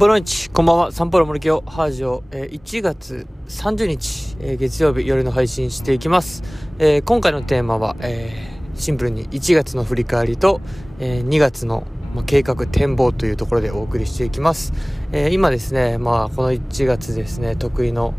ボロイチ、こんばんは。サンポロ森清ハージオ、えー、1月30日、えー、月曜日夜の配信していきます。えー、今回のテーマは、えシンプルに1月の振り返りと、え2月の、ま、計画展望というところでお送りしていきます。え今ですね、まあ、この1月ですね、得意の、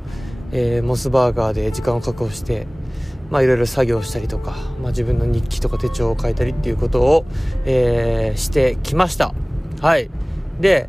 えモスバーガーで時間を確保して、まあ、いろいろ作業したりとか、まあ、自分の日記とか手帳を書いたりっていうことを、えしてきました。はい。で、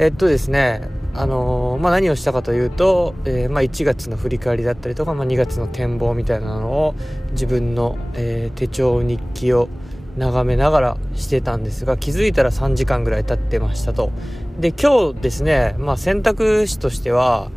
えっとですね、あのー、まあ、何をしたかというと、えー、まあ、1月の振り返りだったりとか、まあ、2月の展望みたいなのを自分の、えー、手帳日記を眺めながらしてたんですが気づいたら3時間ぐらい経ってましたと。で今日ですね、まあ、選択肢としては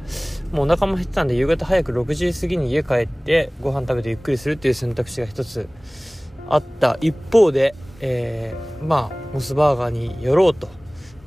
もうお腹も減ってたんで夕方早く6時過ぎに家帰ってご飯食べてゆっくりするっていう選択肢が一つあった一方で、えまあモスバーガーに寄ろうと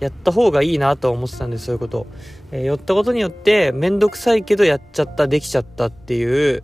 やった方がいいなと思ってたんでそういうこと、えー、寄ったことによって面倒くさいけどやっちゃったできちゃったっていう。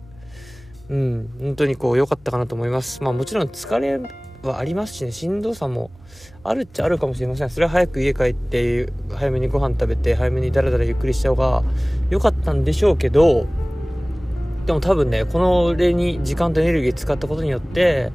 うん。本当にこう良かったかなと思います。まあもちろん疲れはありますしね。しんどさもあるっちゃあるかもしれません。それは早く家帰って早めにご飯食べて早めにダラダラゆっくりした方が良かったんでしょうけどでも多分ねこの例に時間とエネルギー使ったことによって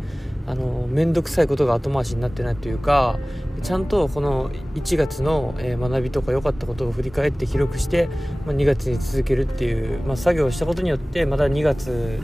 あの面倒くさいことが後回しになってないというかちゃんとこの1月の、学びとか良かったことを振り返って記録して、まあ、2月に続けるっていう、まあ、作業をしたことによってまた2月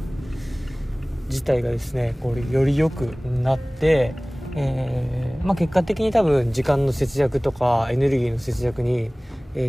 自体がですねこれより良くなって、えー、まあ、結果的に多分時間の節約とかエネルギーの節約に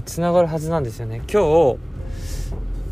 つな、えー、がるはずなんですよね。今日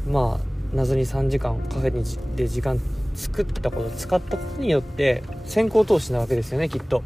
まあ謎に3時間カフェにで時間作ったこと使ったことによって先行投資なわけですよねきっと。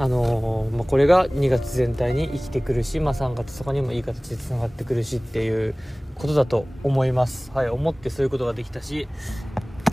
あのー、まあ、これが2月全体に生きてくるし、まあ、3月とかにもいい形でつながってくるしっていうことだと思いますはい思ってそういうことができたし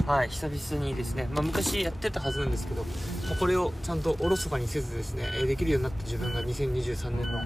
はい久々にですね、まあ、昔やってたはずなんですけど、まあ、これをちゃんとおろそかにせずですねできるようになった自分が2023年の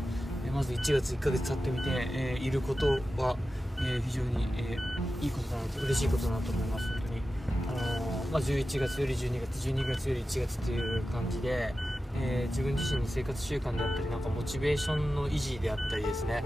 まず1月1ヶ月経ってみて、え、いることは、えー、非常に、えー、いいことだなと嬉しいことだなと思います本当に。あのまあ、11月より12月12月より1月っていう感じでえー、自分自身の生活習慣であったりなんかモチベーションの維持であったりですね。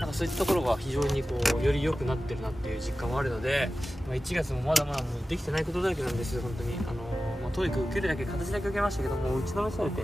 なんかそういったところが非常にこうより良くなってるなっていう実感もあるので、まあ、1月もまだまだもうできてないことだらけなんです本当に。あのー、まあ、 TOEIC 受けるだけ形だけ受けましたけども打ちのめされて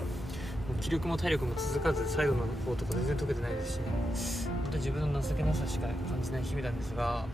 気力も体力も続かず最後の方とか全然解けてないですしね。本当に自分の情けなさしか感じない日々なんですが、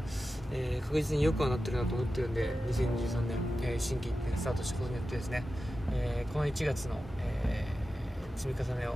えー、確実に良くはなってるなと思ってるんで2023年、えー、新規一点スタートしたことによってですね、えこの1月の、え積み重ねを、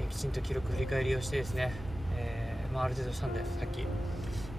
えきちんと記録振り返りをしてですね、えまあ、ある程度したんでさっき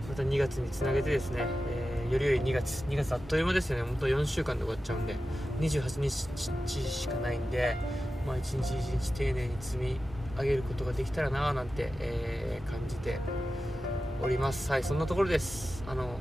また2月につなげてですね、えより良い2月2月あっという間ですよね。本当4週間で終わっちゃうんで28日しかないんで、まあ、一日一日丁寧に積み上げることができたらなぁなんて、えー、感じております。はいそんなところです。あの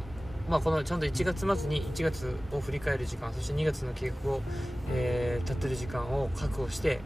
まあ、このちゃんと1月末に1月を振り返る時間そして2月の計画を、えー、立てる時間を確保して、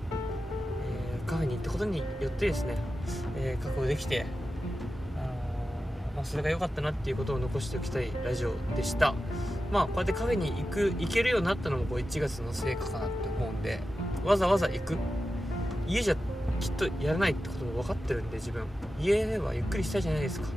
カフェに行ったことによってですね、えー、確保できて、まあ、それが良かったなっていうことを残しておきたいラジオでした。まあこうやってカフェに行く行けるようになったのもこう1月の成果かなって思うんでわざわざ行く？家じゃきっとやらないってことも分かってるんで自分。家ではゆっくりしたいじゃないですか。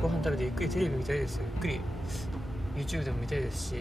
ご飯食べてゆっくりテレビ見たいですゆっくり YouTube でも見たいですし。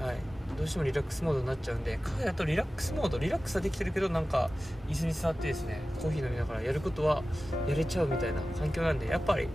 はい。どうしてもリラックスモードになっちゃうんで。カフェだとリラックスモードリラックスはできてるけどなんか椅子に座ってですねコーヒー飲みながらやることはやれちゃうみたいな環境なんでやっぱり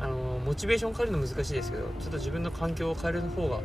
あのモチベーション変えるの難しいですけどちょっと自分の環境を変える方が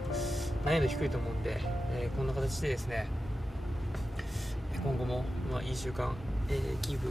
難易度低いと思うんで、えー、こんな形でですね今後も、まあ、いい習慣、えー、キープ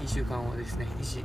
いい習慣をですね維持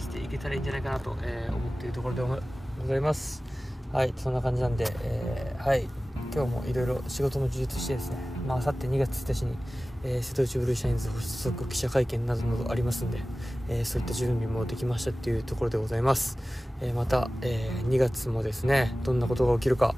していけたらいいんじゃないかなと、えー、思っているところでございます。はいそんな感じなんで、えー、はい今日もいろいろ仕事の充実してですねまあさって2月1日に、えー、瀬戸内ブルーシャインズ発足記者会見などなどありますんで、えー、そういった準備もできましたっていうところでございます、えー、また、え2月もですねどんなことが起きるか、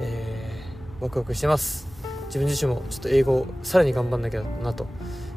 えワクワクしてます。自分自身もちょっと英語をさらに頑張んなきゃなと。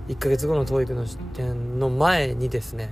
1ヶ月後の TOEIC の視点の前にですね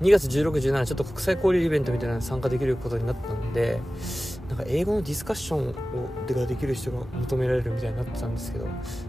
2月1617ちょっと国際交流イベントみたいなのに参加できることになったんでなんか英語のディスカッションをができる人が求められるみたいになってたんですけど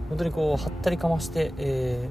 本当にこうはったりかまして、え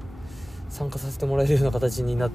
ー、参加させてもらえるような形になっ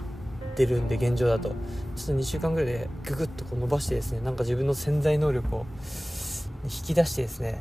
ってるんで現状だと。ちょっと2週間ぐらいでググッとこう伸ばしてですねなんか自分の潜在能力を引き出してですね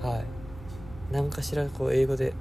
はい。何かしらこう英語で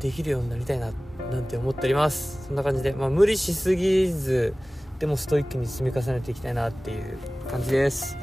できるようになりたいななんて思っております。そんな感じで、まあ、無理しすぎずでもストイックに積み重ねていきたいなっていう感じです。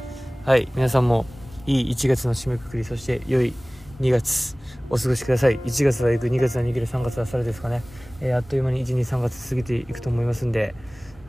はい皆さんもいい1月の締めくくりそして良い2月お過ごしください。1月は行く2月は逃げる3月は猿ですかね、えー、あっという間に123月過ぎていくと思いますんで。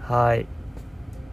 はい。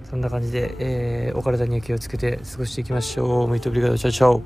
そんな感じで、えー、お体には気をつけて過ごしていきましょう。ムイトブリガードチャチャオ。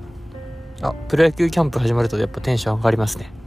あ、プロ野球キャンプ始まるとやっぱテンション上がりますね。